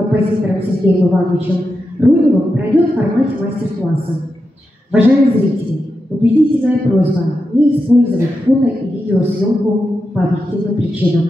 Композитором Сергеем Ивановичем Руневым пройдет в формате мастер-класса. Уважаемые зрители, убедительная просьба не использовать фото и видеосъемку по объективным причинам.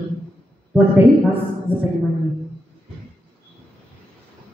Благодарю вас за понимание.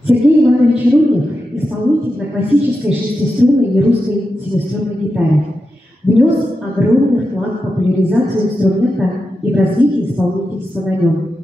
Сергей Иванович Рунев – исполнитель на классической шестиструнной и русской семиструнной гитаре. Внес огромный вклад в популяризацию инструмента и в развитие исполнительства на нем.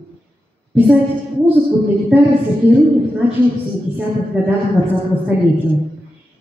Писать музыку для гитары Сергей Руднев начал в 70-х годах 20-го столетия.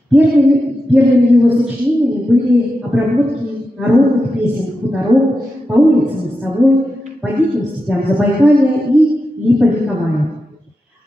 Первыми, первыми его сочинениями были обработки народных песен хуторов по улице Мостовой, по диким степям Забайкалья и Липа Вековая.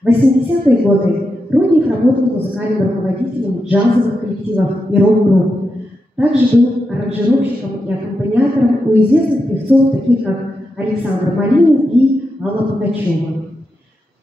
В 80-е годы Руднев работал музыкальным руководителем джазовых коллективов и рок-групп. Также был аранжировщиком и аккомпаниатором у известных певцов, таких как Александр Малинин и Алла Пугачева.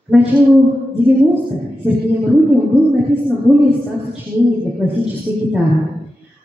К началу 90-х Сергеем Рудневым было написано более 100 сочинений для классической гитары.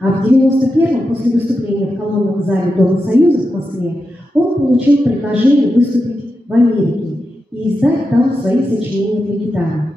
А в 91-м, после выступления в колонном зале Дома Союза в Москве, он получил предложение выступить в Америке и издать там свои сочинения для гитары.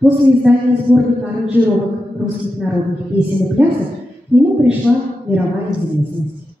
После издания сборника аранжировок русских народных песен и плясок к нему пришла мировая известность.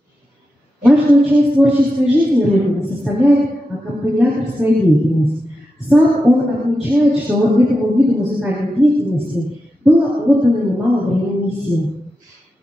Важную часть творческой жизни Рудина составляет аккомпаниаторская деятельность. Сам он отмечает, что этому виду музыкальной деятельности было отдано немало времени и сил.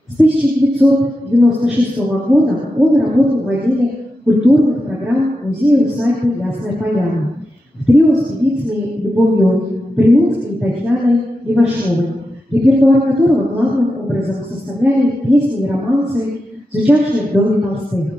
С 1996 года он работал в отделе культурных программ Музея усадьбы Ясная Поляна в трио с певицами Любовью Прилунской и Татьяной Левашовой, репертуар которого главным образом составляли песни и романсы, звучавшие в доме Толстых.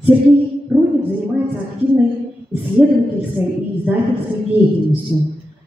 Сергей Рудник занимается активной исследовательской и издательской деятельностью.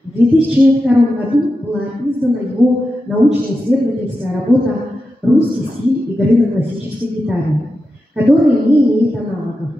В 2002 году была издана его научно-исследовательская работа «Русский стиль игры на классической гитаре», которая не имеет аналогов.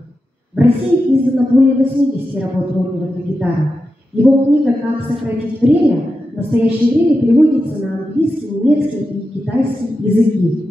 В России издано более 80 работ Руднева для гитары. Его книга «Как сократить время» в настоящее время переводится на английский, немецкий и китайский языки.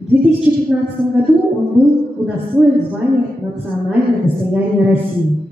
В 2015 году он был удостоен звания «Национальное достояние России».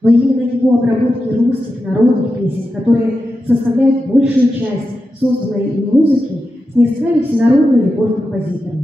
Но именно его обработки русских народных песен, которые составляют большую часть созданной им музыки, снискали всенародную любовь композитора.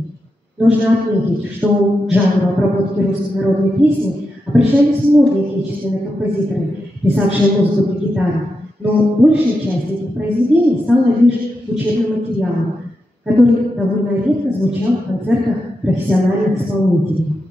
Нужно отметить, что к жанру обработки русской народной песни обращались многие отечественные композиторы, писавшие музыку для гитары, но большая часть этих произведений стала лишь учебным материалом, который довольно редко звучал в концертах профессиональных исполнителей.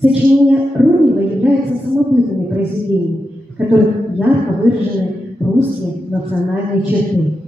Сочинения Рунева являются самобытными произведениями, в которых ярко выражены русские национальные черты.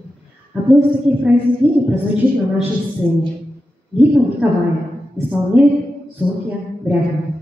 Одно из таких произведений прозвучит на нашей сцене. Липа вековая исполняет Софья Брякова.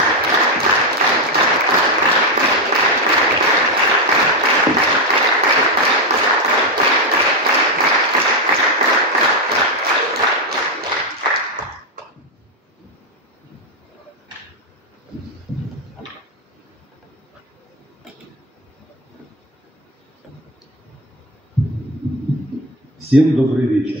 Всем добрый вечер.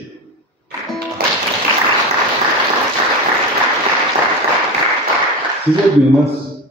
Сегодня у нас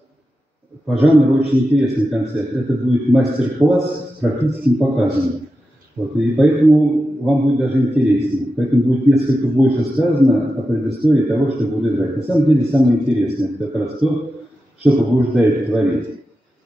по жанру очень интересный концерт. Это будет мастер-класс с практическим показом. Вот, и поэтому вам будет даже интереснее. Поэтому будет несколько больше сказано о предыстории того, что буду играть. На самом деле самое интересное это как раз то, что побуждает творить.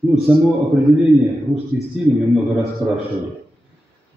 Ну, само определение русский стиль, я много раз спрашивал, Э,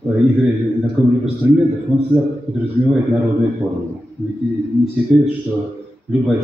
игры на каком-либо инструментах, он всегда подразумевает народные формы. Ведь не секрет, что любой,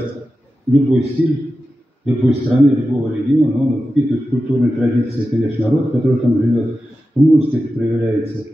любой стиль любой страны, любого региона, он впитывает культурные традиции, конечно, народ, который там живет. В музыке это проявляется,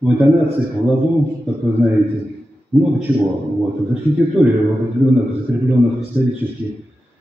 в интонациях, в ладу, как вы знаете, много чего. Вот. В архитектуре, в определенных закрепленных исторических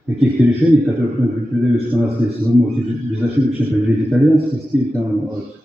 каких-то решений, которые, например, передаются у нас здесь, вы можете безошибочно определить итальянский стиль, там, от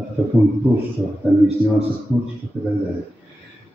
в таком просто, там есть нюансы в куртиках и так далее.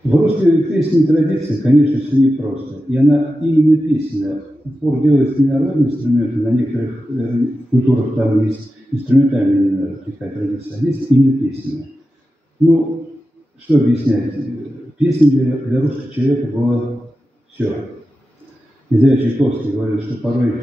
В русской песне традиции, конечно, все непросто. И она именно песня. Упор делается не народные инструменты, на некоторых э, культурах там есть инструментальная такая традиция, а здесь именно песня. Ну, что объяснять? Песня для, для русского человека была все. Не зря Чайковский говорил, что порой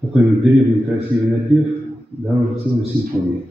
такой древний красивый напев дороже целой симфонии.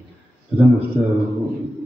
Потому что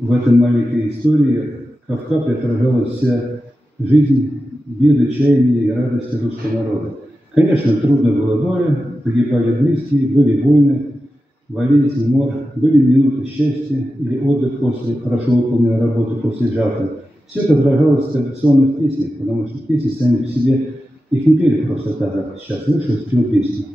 в этой маленькой истории Кавка отражалась вся жизнь, беды, чаяния и радости русского народа. Конечно, трудно было доля, погибали близкие, были войны, болезнь, мор, были минуты счастья или отдых после хорошо выполненной работы, после жатвы. Все это отражалось в традиционных песнях, потому что песни сами по себе, их не пели просто так, как сейчас вышел, спел песню.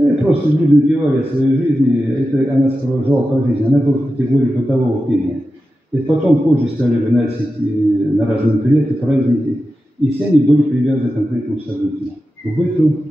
Ну, просто люди о своей жизни, это она сопровождала по жизни, она была в категории бытового пения. Это потом позже стали выносить э, на разные мероприятия, праздники, и все они были привязаны к конкретному событию. К быту,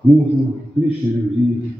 к мужу, к личной любви,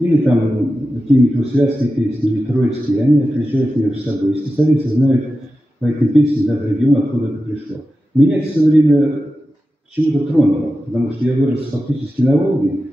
или там какие-нибудь связки песни, или троицкие, они отличают между собой. И специалисты знают по этим песням даже регион, откуда это пришло. Меня это все время почему-то тронуло, потому что я вырос фактически на Волге,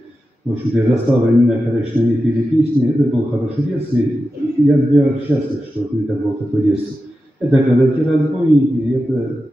в общем-то, я застал времена, когда еще не пели песни. Это было хорошее детство. И я, например, счастлив, что это было такое детство. Это когда те разбойники, это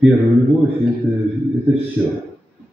первая любовь, это, это все.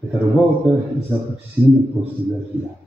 Это рыбалка запах сена после дождя.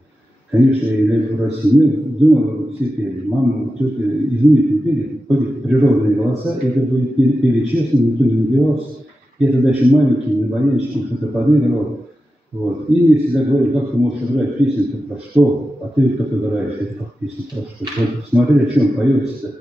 Конечно, я люблю Россию. Я думал, все пели. Мама, тетя, изумительно пели. Были природные голоса. Это были, пели, пели честно, никто не набивался. Я тогда еще маленький, на баянчике что-то подыгрывал. Вот. И всегда говорят, как ты можешь играть песню про что, а ты вот как играешь, это как песню про что. Вот смотри, о чем поется.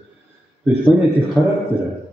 То есть понятие характера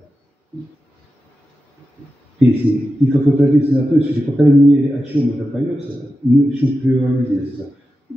песни и какой традиции относится, по крайней мере, о чем это поется, мне почему-то прививали.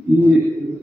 И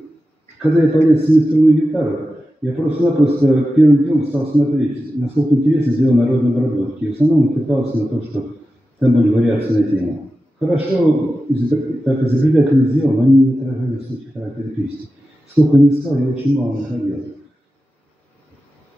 когда я полез в семиструнную гитару, я просто-напросто первым делом стал смотреть, насколько интересно сделал народные обработки. И в основном пытался на то, что там были вариации на тему. Хорошо, так изобретательно сделал, они не отражали суть характера песни. Сколько не искал, я очень мало находил.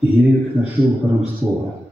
И я их нашел в Харамслова.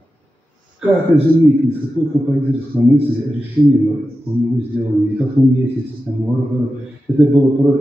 Как изумительно, с какой композиторской мысли, решением у него сделано, и какой месяц, там, это была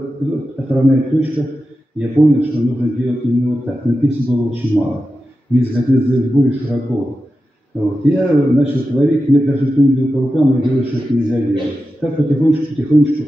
отправная точка, я понял, что нужно делать именно вот так. Но песен было очень мало. Мне захотелось сделать более широко. Вот. Я начал творить, мне даже никто не бил по рукам, я говорил, что это нельзя делать. Так потихонечку, потихонечку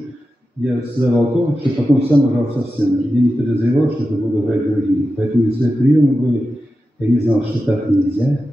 я создавал то, что потом сам играл со сцены. Я не подозревал, что это буду играть другие. Поэтому свои приемы были, я не знал, что так нельзя.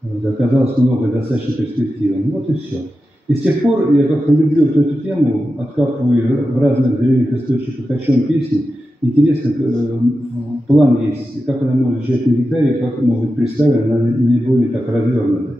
Вот. Оказалось много достаточно перспективы. Вот и все. И с тех пор я как-то люблю вот эту тему, откапываю в разных древних источниках о чем песни, интересно, э, план есть, как она может звучать на гитаре, как может быть представлена, она наиболее так развернута.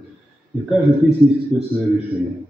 И в каждой песне есть какое-то свое решение.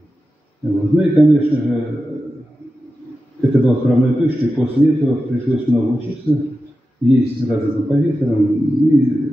Вот. Ну и, конечно же, это была отправная точка, и после этого пришлось много учиться, ездить разным композиторам и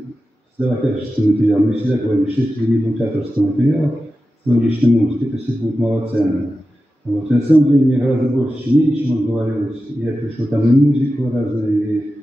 сдавать качественный материал. Мы всегда говорим, что если не будет авторского материала, свой личный музыки, это все будет малоценно. Вот. И на самом деле мне гораздо больше чиней, чем он говорилось. Я пришел там и мюзиклы разные, и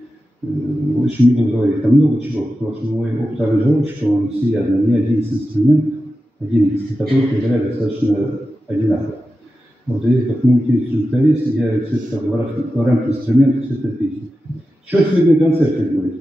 э, очень буду говорить, там много чего, потому что мой опыт аранжировщика, он всеядный. У меня 11 инструментов, 11, которых играют достаточно одинаково. Вот, и как мультиинструменталист, я все это в рамки инструмента, все это песни. Что сегодня на концерте будет?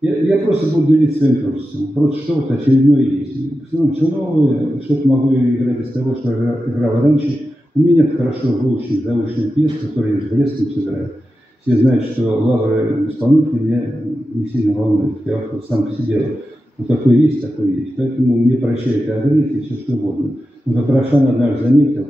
Я, я просто буду делиться своим творчеством. Просто что-то очередное есть. Все, все новое, что-то могу играть из того, что я играл раньше. У меня хорошо выученных заученных пьес, которые я с блеском сыграю. Все знают, что лавры исполнителя меня не сильно волнует. Я вот сам по себе вот какой есть, такой есть. Поэтому мне прощают и агрессия, и все что угодно. Но как Рошан однажды заметил,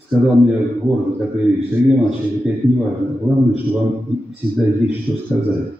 сказал мне гордо такой вещь, Сергей Иванович, это не важно. Главное, что вам всегда есть что сказать.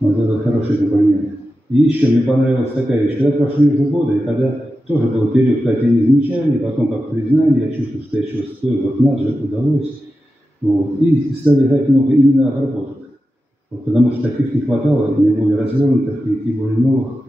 Вот это хороший комплимент. И еще мне понравилась такая вещь. Когда прошли уже годы, и когда тоже был период, когда не замечали, потом как признание, я чувствую, что я чего стою, вот надо же, удалось. Вот. И стали играть много именно обработок. Вот, потому что таких не хватало, наиболее развернутых и, и более новых.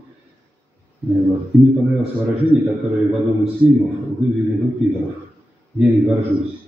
Вот. И мне понравилось выражение, которое в одном из фильмов вывели Лупидоров. Я не горжусь.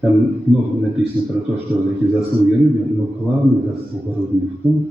Там много написано про то, что эти заслуги Рыбина, но главная заслуга Рыбина в том,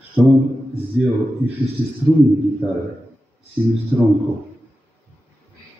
что он сделал из шестиструнной гитары семиструнку,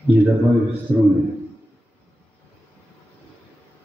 не добавив струны.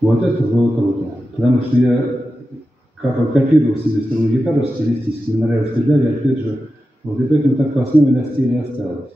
Вот это было круто. Потому что я как копировал семиструнную гитару стилистически, мне нравилось педали, опять же, вот и поэтому так в основе на стиле осталось.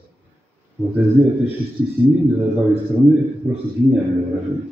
Вот а сделать из шести семей, добавить струны, это просто гениальное выражение.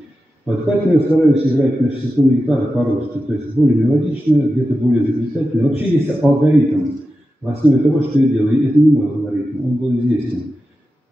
Вот поэтому я стараюсь играть на шестиструнной гитаре по-русски, то есть более мелодично, где-то более изобретательно. Вообще есть алгоритм в основе того, что я делаю. Это не мой алгоритм, он был известен.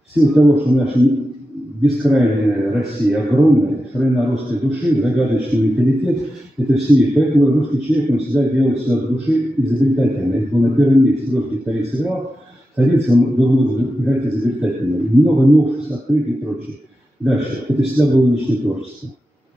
В силу того, что наша бескрайняя Россия огромная, страна русской души, загадочный менталитет, это все есть. Поэтому русский человек, он всегда делает все от души изобретательно. Это был на первом месте. Русский гитарист играл, садится, он должен играть изобретательно. И много новшеств, открытий и прочее. Дальше. Это всегда было личное творчество.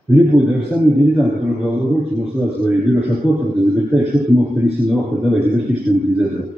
Любой, даже самый дилетант, который брал уроки, ему сразу говорит, берешь аккорд, изобретаешь, что ты мог принести на окно, давай, изобрети что-нибудь из этого.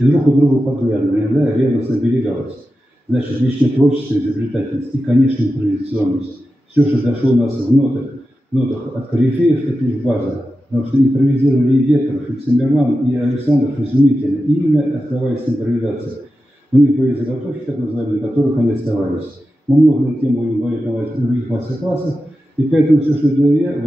И друг у друга подглядывали, да, ревностно берегалось. Значит, личное творчество, изобретательность и, конечно, импровизационность. Все, что дошло у нас в нотах, нотах от корифеев, это лишь база. Потому что импровизировали и Ветров, и Циммерман, и Александров изумительно, именно оставаясь импровизации. У них были заготовки, так называемые, на которых они оставались. Мы много на тему будем говорить на других мастер-классах, и поэтому все, что делаю я, в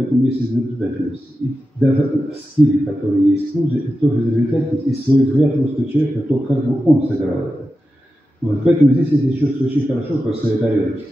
этом есть изобретательность. И даже стиль, который есть в музе, это тоже изобретательность и свой взгляд русского человека то, как бы он сыграл это. Вот. Поэтому здесь я себя чувствую очень хорошо своей тарелке.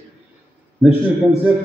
Ночной концерт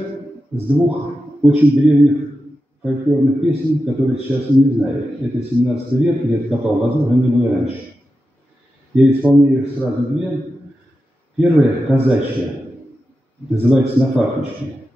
с двух очень древних фольклорных песен, которые сейчас не знают. Это 17 век, я откопал, возможно, они были раньше. Я исполняю их сразу две. Первая – казачья, называется «На фарточке»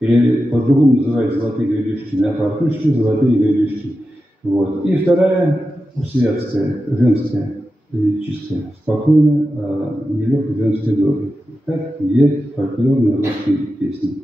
или по-другому называют золотые гребешки, на фартучке золотые гребешки. Вот. И вторая светская женская лирическое, Спокойная, а не легкое женское. Так есть фольклорные русские песни.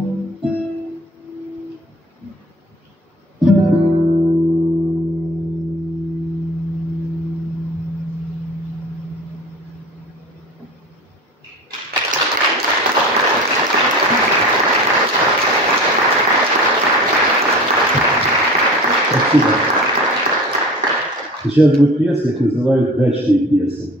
Сейчас будет пьеса, их называют дачные пьесы.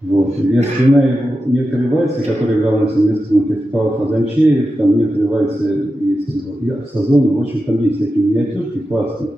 Вот. Я вспоминаю некоторые вальсы, которые играл на совместном фестивале Фазанчеев, там некоторые вальсы есть вот, Сазон, в общем, там есть такие миниатюрки классные.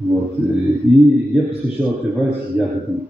Вот. И я посвящал этой вальсе ягодам.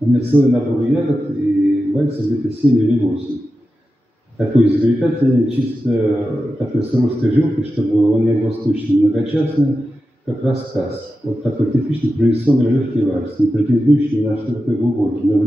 У меня целый набор ягод, и вальсов где-то 7 или 8. Такой изобретательный, чисто такой с русской жилкой, чтобы он не был скучный, многочастный как рассказ. Вот такой типичный провинционный легкий вальс, не претендующий на что такое глубокий. Но в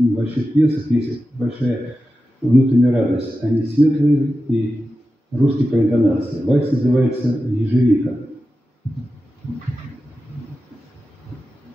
небольших пьесах есть большая внутренняя радость. Они светлые и русские по интонации. Вальс называется «Ежевика».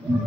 Был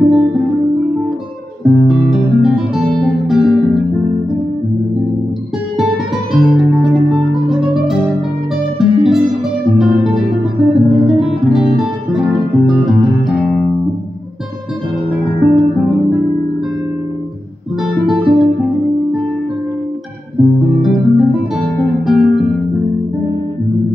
Música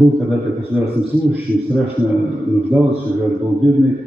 был когда-то государственным служащим, страшно нуждался, уже был бедный.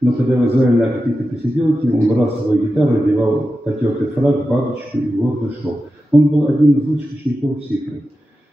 Но когда его звали на какие-то посиделки, он брал свою гитару, одевал потертый фраг, бабочку и гордо шел. Он был одним из лучших учеников Сихра.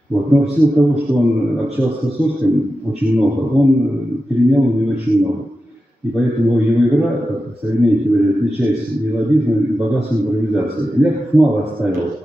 Вот. Но в силу того, что он общался с Высоцким очень много, он перенял у него очень много. И поэтому его игра, как современники говорят, отличается мелодизмом и богатством импровизации. Ляхов мало оставил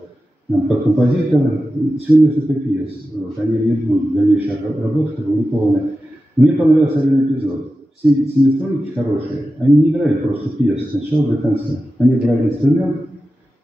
нам как композитор. Всего несколько пьес. Вот. Они не будут в дальнейшей работы опубликованы. Мне понравился один эпизод. Все семиструнники хорошие, они не играли просто пьес с начала до конца. Они брали инструмент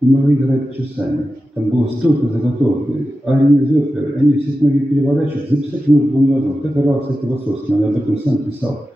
и могли играть часами. Там было столько заготовок, арии, зеркало, они все смогли переворачивать, записать нужно было невозможно. Как играл, кстати, Высоцкий, он об этом сам писал.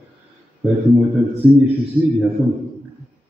Поэтому это ценнейшее сведения о том,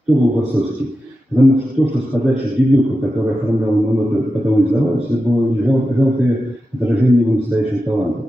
кто был Высоцкий. Потому что то, что с подачи Дебюка, который оформлял ему ноты, потом издавалось, это было жал, жалкое отражение его настоящего таланта.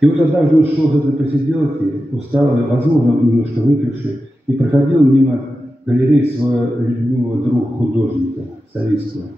И вот однажды он шел за этой посиделки, усталый, возможно, немножко выпивший, и проходил мимо галереи своего любимого друга художника, Савицкого.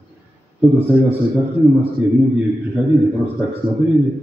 Тот выставлял свои картины в Москве, многие приходили, просто так смотрели.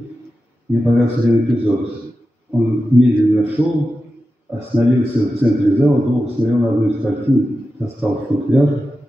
Мне понравился один эпизод. Он медленно шел, остановился в центре зала, долго смотрел на одну из картин, достал футляр,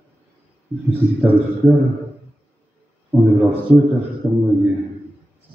в смысле гитару футляра. Он играл стоя, как многие.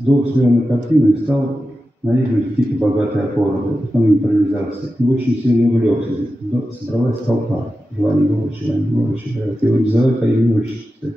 Долго смотрел на картину и стал наигрывать какие-то богатые аккорды, потом импровизации. И очень сильно увлекся. Собралась толпа. Егорович, Иван Егорович играет. Его не зовут по имени отчеству.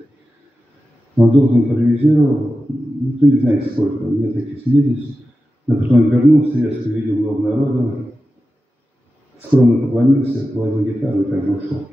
Он долго импровизировал, ну, не знает сколько, нет таких свидетельств. Но потом вернулся, резко увидел много народа, скромно поклонился, положил гитару и также ушел.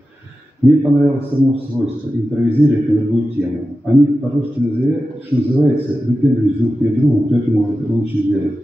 Мне понравилось само свойство импровизировать на любую тему. Они по-русски называют, что называется, выпендривать друг перед другом, кто это может лучше сделать.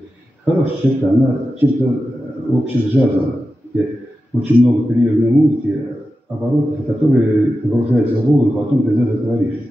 Хорошая черта, она чем-то э, общая с джазом, очень много периодной музыки, оборотов, которые погружаются в голову, потом ты этого творишь.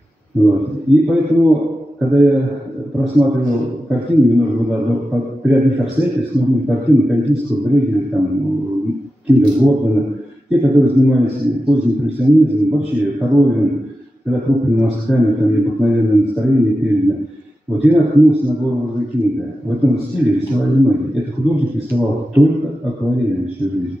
Вот. И поэтому, когда я просматривал картины, мне нужно было при одних обстоятельствах, нужны картины Кандинского, Брегеля, там, Кинга Гордона, те, которые занимались поздним импрессионизмом, вообще Коровин, когда крупными мазками, там необыкновенное настроение передано. Вот я наткнулся на Говарда Кинга. В этом стиле рисовали многие. Этот художник рисовал только акварелью всю жизнь.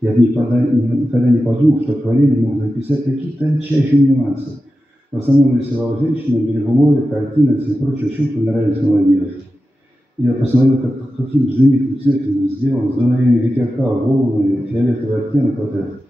Я никогда, никогда не подумал, что акварели можно написать такие тончайшие нюансы. В основном рисовал женщины, берегу моря, картины и прочее, чувство нравились молодежи. Я посмотрел, как, каким знаменитым цветом сделан, дуновение ветерка, волны, фиолетовый оттенок вот этот.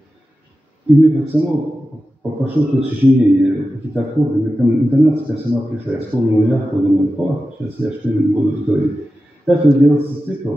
И мне как само пошло тут сочинение, какие-то аккорды, интонация сама пришла. Я вспомнил ляху, думаю, о, сейчас я что-нибудь буду строить. Так вот делался цикл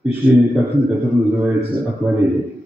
впечатление картины, который называется «Акварели».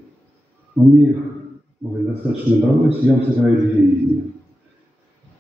У мне их уже достаточно набралось, я вам сыграю две из них.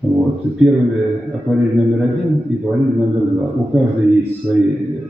Вот. Первый акварель номер один и акварель номер два. У каждой есть свои э,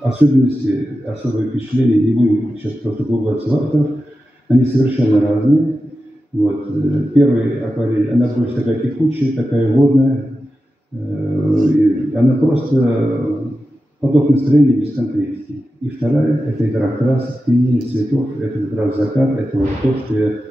особенности, особые впечатления. Не будем сейчас просто углубляться в авторов. Они совершенно разные. Вот. Э, первый акварель, она больше такая текучая, такая водная. Э, она просто поток настроения без конкретики. И вторая – это игра красок, теней, цветов. Это раз закат, это вот то, что я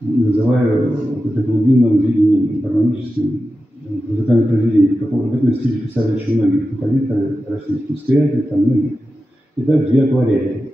называю вот это глубинным видением, гармоническим э, музыкальным произведением. В этом стиле писали очень многие композиторы, российские студенты, там многие. И так две акварели.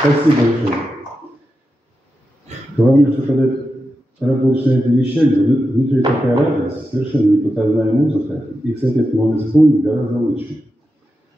Спасибо большое. Главное, что когда этими вещами, вну- внутри такая радость, совершенно непоказная музыка, и, соответственно, он исполнит гораздо лучше.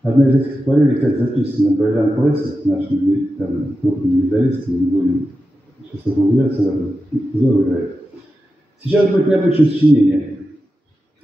Одна из этих стихотворений, кстати, записана на Брайан Классик, нашим там, крупным гитаристом, не будем сейчас углубляться это, здорово играет. Сейчас будет необычное сочинение.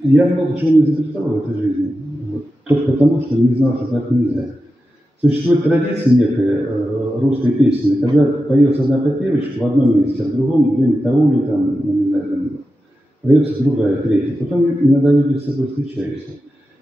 Я много чего не записал в этой жизни, вот, только потому, что не знал, что так нельзя. Существует традиция некая э, русской песни, когда поется одна подпевочка в одном месте, а в другом где-нибудь на улице, там, не знаю, там, поется другая, третья. Потом иногда люди с собой встречаются.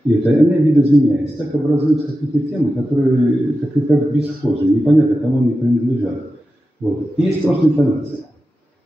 И это, они видоизменяются. Так образуются какие-то темы, которые как, как бесхожие, непонятно, кому они принадлежат. Вот. И есть просто интонация.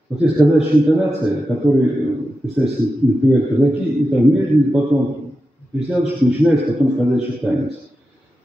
Вот есть казачья интонация, которой, представьте, напевают казаки, и там медленно потом присядочку начинается потом казачий танец.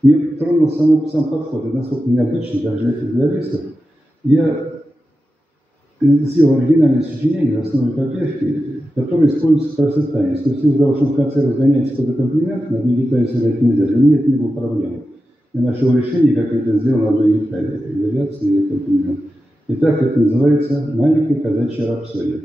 Мне тронул сам, сам подход, это настолько необычно, даже для федералистов. Я сделал оригинальное сочинение на основе попевки, которое используется как раз и танец. То есть из-за того, что в конце разгоняется под аккомпанемент, на одной гитаре сыграть нельзя. Для меня это не было проблемой. Я нашел решение, как это сделал на одной гитаре. Вариации и аккомпанемент. Итак, это называется «Маленькая казачья рапсодия».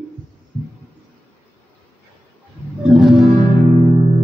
русский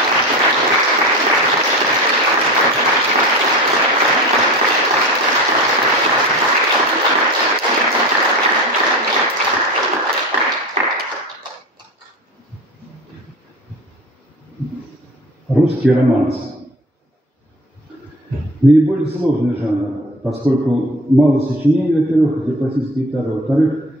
поскольку мало сочинений, во-первых, для классической гитары, во-вторых,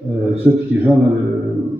э, все-таки жанр э,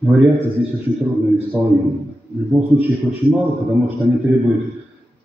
вариаций здесь очень трудно исполнение. В любом случае их очень мало, потому что они требуют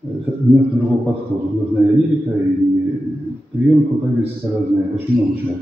э, немножко другого подхода. Нужна и лирика, и прием композиции разные, очень много чего.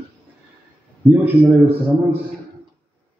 Мне очень нравился романс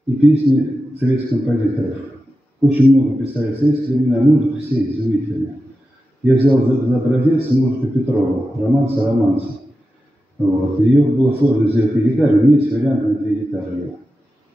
и песни советских композиторов. Очень много писали советские времена, музыку все изумительные. Я взял за, образец музыку Петрова, романса романса. Вот. Ее было сложно сделать на гитаре, у меня есть вариант на две гитары.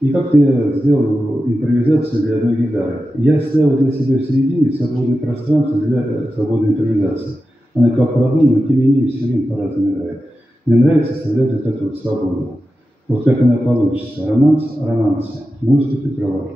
И как-то я сделал импровизацию для одной гитары. Я ставил для себя в середине свободное пространство для свободной импровизации. Она как продумана, тем не менее все время по-разному играет. Мне нравится оставлять вот эту вот свободу. Вот как она получится. Романс, романсы. Музыка Петрова.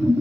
Ну,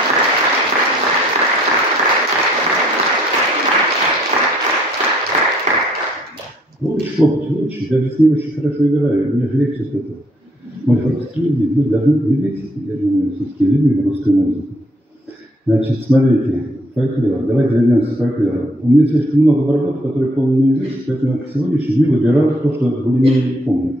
выбирал то, что более-менее помню.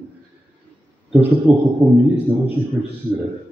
То, что плохо помню, есть, но очень хочется сыграть.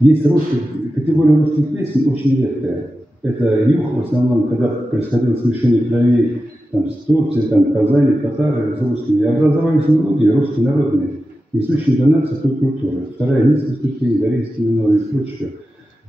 Есть русские, категория русских песен очень редкая. Это юг, в основном, когда происходило смешение кровей там, с Турцией, там, Казани, татары с русскими. И образовались мелодии русские народные, несущие интонации той культуры. Вторая низкая ступень, корейский минор и прочее.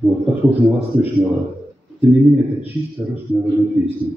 Вот, похоже на восточного. Тем не менее, это чисто русская народная песня.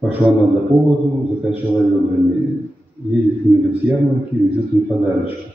Пошла мама до поводу, закачала ведрами, едет мимо с ярмарки, везет мне подарочки.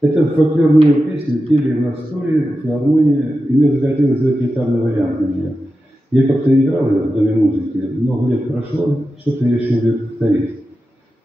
Это фольклорную песню пели в Ростове, в филармонии, и мне захотелось сделать гитарный вариант на нее. Я как-то играл ее в Доме музыки, много лет прошло, что-то я решил ее повторить.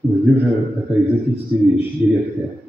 В Дюже такая экзотическая вещь и редкая.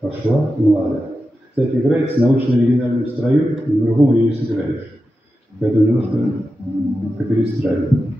Пошла млада. Кстати, играется на очень оригинальном строю, на другом ее не сыграешь. Поэтому немножко поперестраиваю.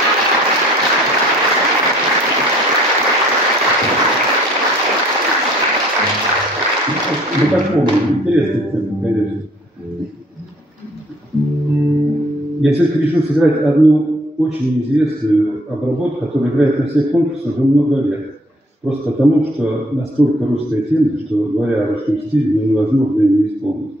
Конкурсах уже много лет. Просто потому, что настолько русская тема, что говоря о русском стиле, ну, невозможно ее не исполнить.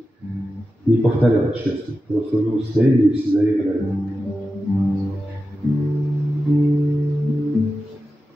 Не повторял, честно. Просто в состоянии всегда играет.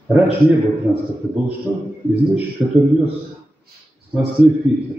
Раньше не было транспорта, был что? Извозчик, который вез с Москвы в Питер.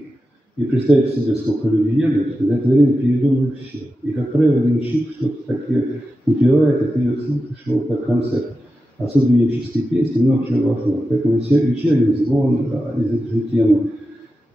И представьте себе, сколько людей едут, за это время передумывают все. И, как правило, денщик что-то такое напевает, и ты ее слушаешь его как концерт. Особенно венческие песни, много чего вошло. Поэтому все вечерний звон а, из этой же темы.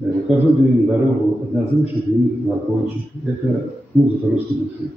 Э, Ухожу длинную дорогу, однозвучно примет колокольчик. Это музыка русской души.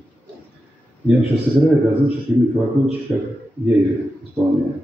Я сейчас сыграю, однозвучно примет колокольчик, как я ее исполняю.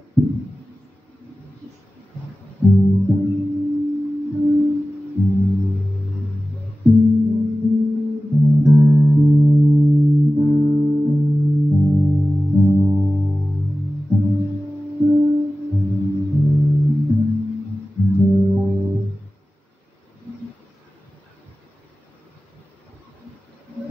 Мы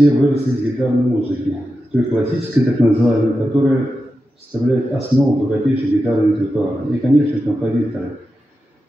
все выросли из гитарной музыки, той классической, так называемой, которая составляет основу богатейшей гитарного репертуара. И, конечно, композиторы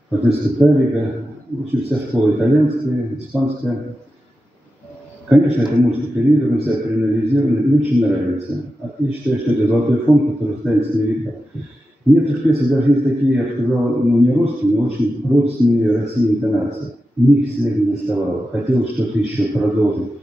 Франциско Тавига, общем, вся школа итальянская, испанская. Конечно, эта музыка переиграна, вся проанализирована и очень нравится. А я считаю, что это золотой фонд, который останется на века. Некоторых песнях даже есть такие, я бы сказал, ну не русские, но очень родственные России интонации. Них снег не доставал, хотел что-то еще продолжить.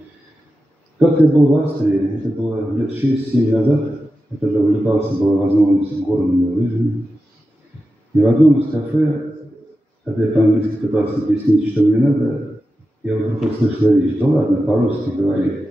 Как я был в Австрии, это было лет 6-7 назад, я тогда увлекался, была возможность горными лыжами. И в одном из кафе, когда я по-английски пытался объяснить, что мне надо, я вдруг услышал речь. Да ладно, по-русски говори.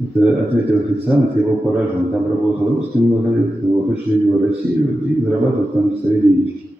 Это ответил официант, был поражен. Там работал русский много лет, вот, очень любил Россию и зарабатывал там свои денежки.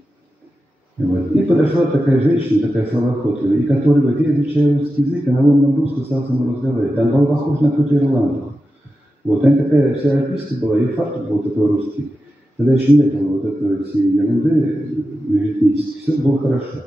Вот. И подошла такая женщина, такая словоохотливая, и которая говорит, я изучаю русский язык, а на русском стал со мной разговаривать. Она была похожа на какую-то ирландку. Вот, она такая вся описка была, и фартук был такой русский. Тогда еще не было вот этой всей ерунды межэтнической, все было хорошо.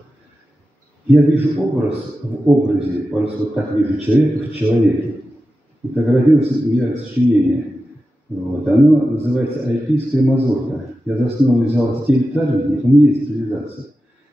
Я вижу образ в образе, вот так вижу человека в человеке. И так родилось у меня сочинение. Вот. Оно называется «Альпийская мазурка». Я за основу взял стиль Таллини, у меня есть стилизация.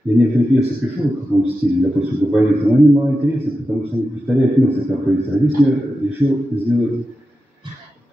Я некоторые пьесы пишу в каком стиле, допустим, композиции, но они мало интересны, потому что они повторяют мысли композитора. Здесь я решил сделать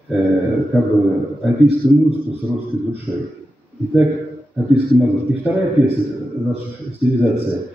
э, как бы альпийскую музыку с русской душой. Итак, альпийская мазурка. И вторая пьеса, наша стилизация.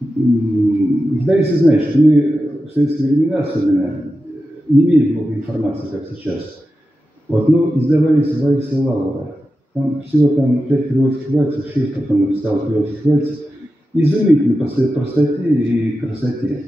Гитаристы знают, что мы в советские времена особенно не имели много информации, как сейчас. Вот, ну, издавались вальсы Лаура. Там всего там пять переводских вальсов, шесть потом стало переводских вальсов. Изумительно по своей простоте и красоте.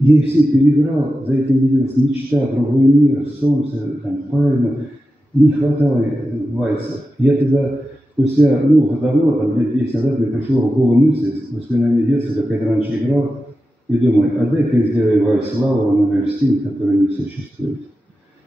Их все переиграл, за этим виделась мечта, другой мир, солнце, там, пальма. Не хватало вальсов. Я тогда, спустя, ну, давно, там, лет 10 назад, мне пришло в голову мысль, воспоминание детства, как я раньше играл, и думаю, а дай-ка сделаю вальс Лаура номер 7, который не существует.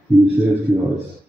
И не советский вальс.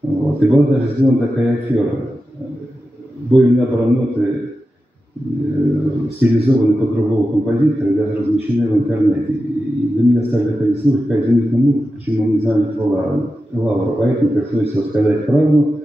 Вот. И была даже сделана такая афера. Были набраны ноты, э, стилизованы под другого композитора, даже размещены в интернете. И до меня стали доходить слушать, какая изумительная музыка, почему не знали Лаура. Лаура. Поэтому пришлось рассказать правду.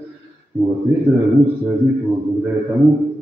Вот. И эта музыка возникла благодаря тому,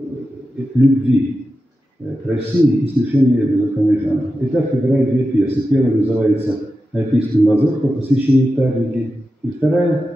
э, любви э, к России и смешению музыкальных жанров. Итак, играю две пьесы. Первая называется «Альпийский мазурка», посвящение Таллиге. И вторая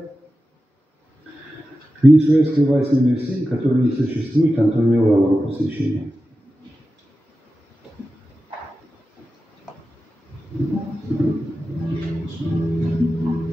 Венесуэльской власть номер 7, которая не существует, Антонио Лавру посвящение. Thank you.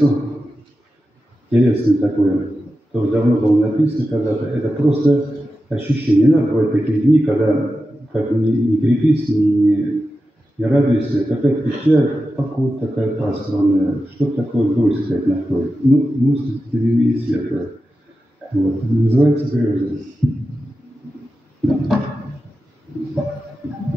тексту, интересный такой, то давно было написано когда-то, это просто ощущение. Иногда бывают такие дни, когда как не, не крепись, не, не радуешься, какая-то печаль, покуда такая пасмурная, что такое грусть, кстати, находит. Ну, мысли тем не менее светлая. Вот. Называется грезы.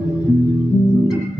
Thank you.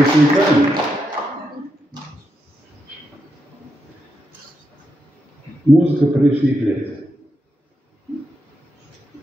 Если центральный, музыка лет.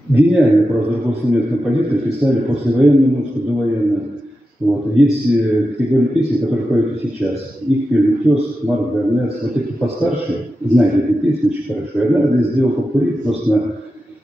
Гениально просто русские композиторы писали послевоенную музыку, довоенную. Вот. Есть э, категории песен, которые поют сейчас. Их пели Тес, Марк Бернес. Вот эти постарше знают эти песни очень хорошо. И однажды сделал популит просто на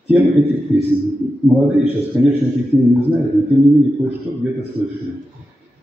тем этих песен. Молодые сейчас, конечно, этих песен не знают, но тем не менее кое-что где-то слышали.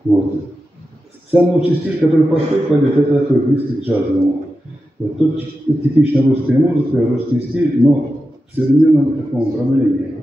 Вот. Самый лучший который подходит пойдет, это такой близкий к джазовому. Вот. Тут типично русская музыка, русский стиль, но в современном таком обрамлении.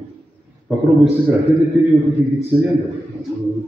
Попробуй сыграть. Это период таких диксилентов,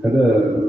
когда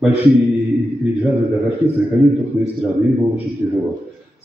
большие джазы, даже оркестры, ходили только на эстраду, им было очень тяжело.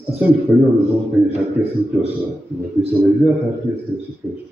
Особенно популярный был, конечно, оркестр Утесова. Вот, «Веселые ребята», оркестр и все прочее.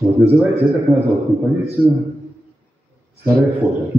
Вот, называется, я так назвал композицию «Старое фото».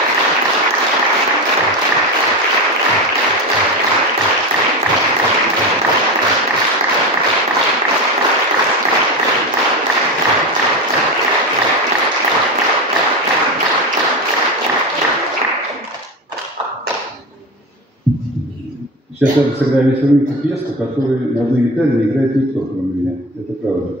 Сейчас сыграю инструментальную пьесу, которую на одной гитаре не играет никто, кроме меня. Это правда.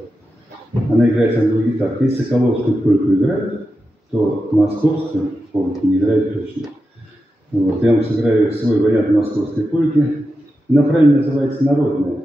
Она играется на двух гитарах. Если Соколовскую польку играют, то московскую польку не играют точно. Вот. Я вам сыграю свой вариант московской польки. Она правильно называется народная.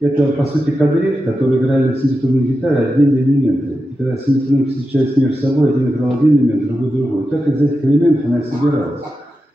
Это, по сути, кадрит, который играли на синтезурной гитаре отдельные элементы. И когда синтезурные встречались между собой, один играл один элемент, другой другой. Так из этих элементов она собиралась.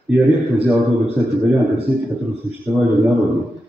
Я редко взял оттуда, кстати, варианты все которые существовали в народе.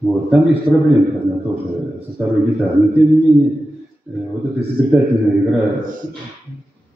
Вот. Там есть проблемы, одна тоже со второй гитарой, но тем не менее, э, вот эта изобретательная игра,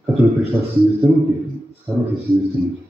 которая пришла с семиструнки, с хорошей семиструнки,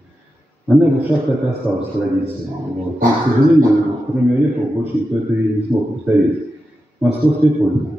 она в ушах так и осталась традиция. Вот. Но, к сожалению, кроме Орехов, больше никто это и не смог повторить. Московский польза.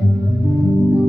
Thank you.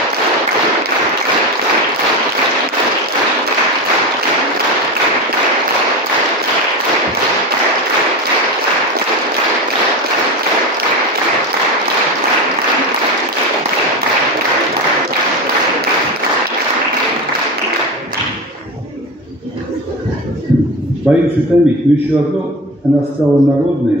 Еще одно, она стала народной,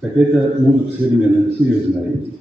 хотя это музыка современная. Thank